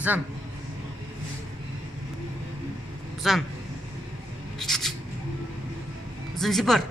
Зан. Зан. Занзибар.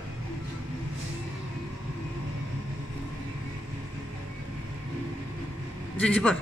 Занзибар.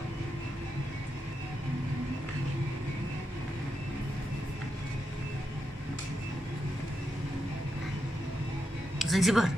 Занзибар.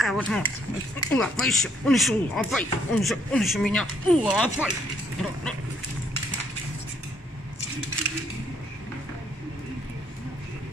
Такая вот ну, лапа еще, он еще лапой, он еще, он еще меня лапой.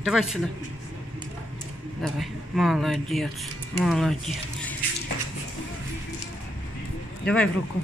Давай сюда. Давай. Молодец. Молодец. Давай в руку.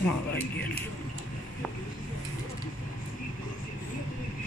Молодец.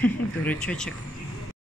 Дурачочек.